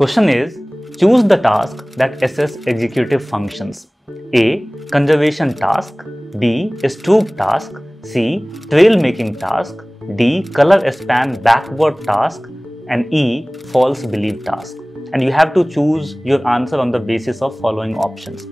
Question is choose the task that assess executive functions. A. Conservation task. B. Stroop task. C. Trail making task. D. Color span backward task. And E. False belief task. And you have to choose your answer on the basis of following options.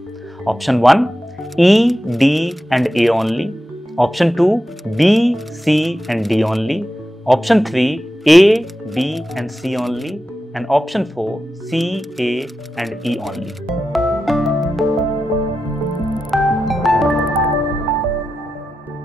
Option 1 E, D and A only. Option 2 B, C and D only. Option 3 A, B and C only. And option 4 C, A and E only.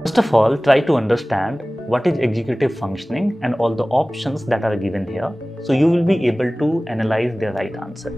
First of all, try to understand what is executive functioning and all the options that are given here. So you will be able to analyze the right answer.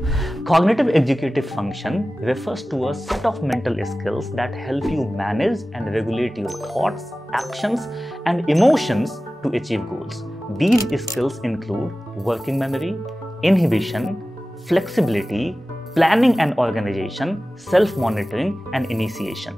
Cognitive executive function refers to a set of mental skills that help you manage and regulate your thoughts, actions and emotions to achieve goals. These skills include working memory, inhibition, flexibility, planning and organization, self-monitoring and initiation.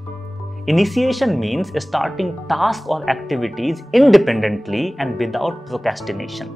Initiation means starting tasks or activities independently and without procrastination.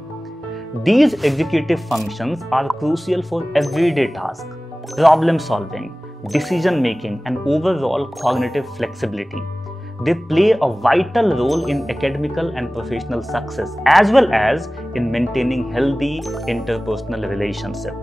These executive functions are crucial for everyday tasks, problem solving, decision making, and overall cognitive flexibility. They play a vital role in academical and professional success as well as in maintaining healthy interpersonal relationships.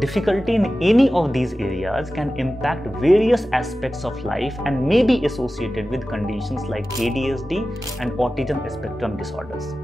Difficulty in any of these areas can impact various aspects of life and may be associated with conditions like ADHD and autism spectrum disorders.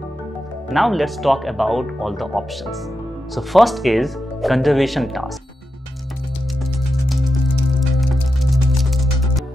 Now let's talk about all the options. So first is conservation task.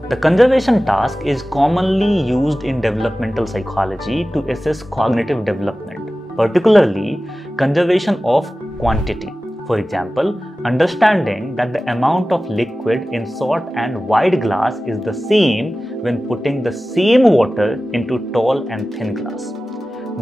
The conservation task is commonly used in developmental psychology to assess cognitive development, particularly conservation of quantity. For example, understanding that the amount of liquid in short and wide glass is the same when putting the same water into tall and thin glass.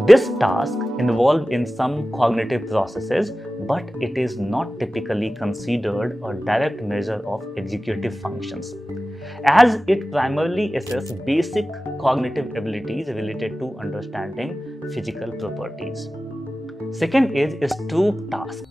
This task involved in some cognitive processes, but it is not typically considered a direct measure of executive functions, as it primarily assesses basic cognitive abilities related to understanding physical properties. Second is Stroop task.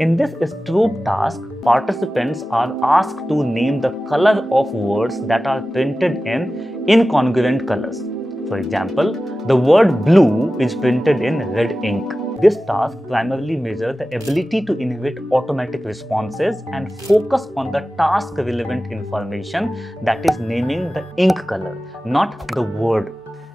In this Stroop task, participants are asked to name the color of words that are printed in incongruent colors. For example, the word blue is printed in red ink. This task primarily measures the ability to inhibit automatic responses and focus on the task relevant information that is naming the ink color, not the word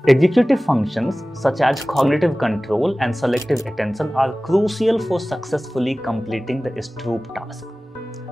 Executive functions such as cognitive control and selective attention are crucial for successfully completing the Stroop task.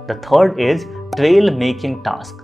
The third is trail making task.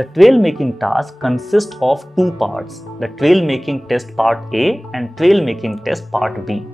The trail making task consists of two parts, the trail making test part A and trail making test part B.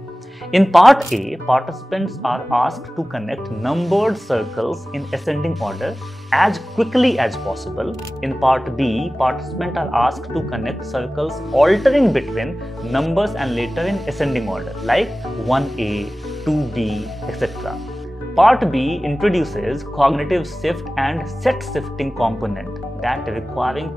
In part A, participants are asked to connect numbered circles in ascending order as quickly as possible. In part B, participants are asked to connect circles altering between numbers and later in ascending order like 1A, 2B, etc. Part B introduces cognitive shift and set shifting component that requiring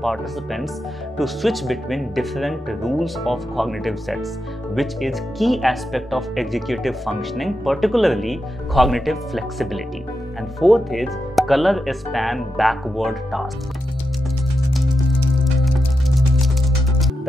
participants to switch between different rules of cognitive sets, which is key aspect of executive functioning, particularly cognitive flexibility. And fourth is color span backward task.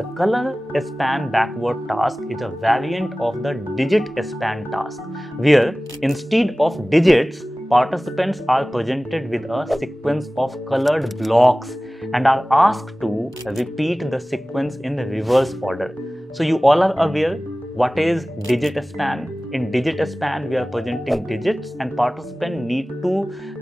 The color span backward task is a variant of the digit span task, where instead of digits, participants are presented with a sequence of colored blocks and are asked to repeat the sequence in reverse order. So you all are aware what is digit span. In digit span, we are presenting digits and participants need to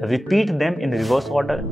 repeat them in reverse order.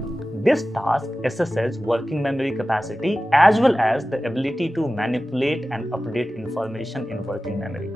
This task assesses working memory capacity as well as the ability to manipulate and update information in working memory,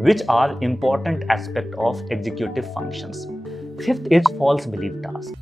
which are important aspect of executive functions. Fifth is false belief task.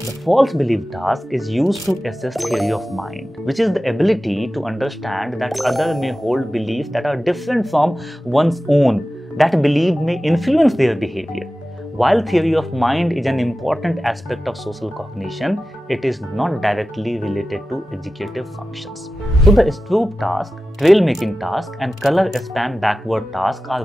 The false belief task is used to assess theory of mind, which is the ability to understand that other may hold beliefs that are different from one's own. That belief may influence their behavior. While theory of mind is an important aspect of social cognition, it is not directly related to executive functions. So the Stroop task, trail making task and color span backward task are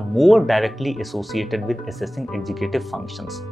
more directly associated with assessing executive functions.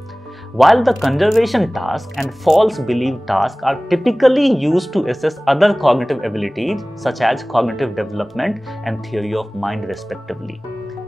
While the conservation task and false belief task are typically used to assess other cognitive abilities such as cognitive development and theory of mind respectively.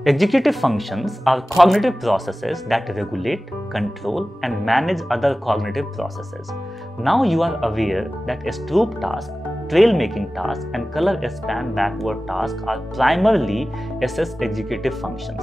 Executive functions are cognitive processes that regulate, control, and manage other cognitive processes. Now you are aware that Stroop task, trail making task, and color span backward task are primarily assess executive functions.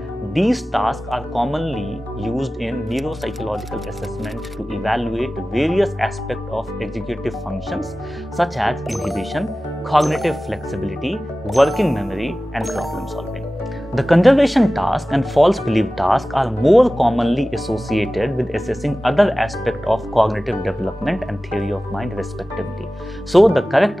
These tasks are commonly used in neuropsychological assessment to evaluate various aspects of executive functions such as inhibition, cognitive flexibility, working memory, and problem solving. The conservation task and false belief task are more commonly associated with assessing other aspects of cognitive development and theory of mind respectively. So the correct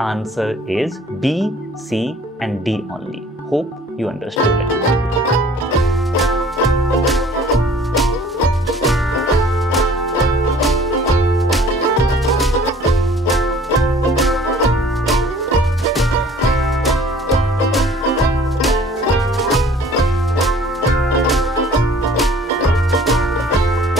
answer is B, C and D only. Hope you understood it.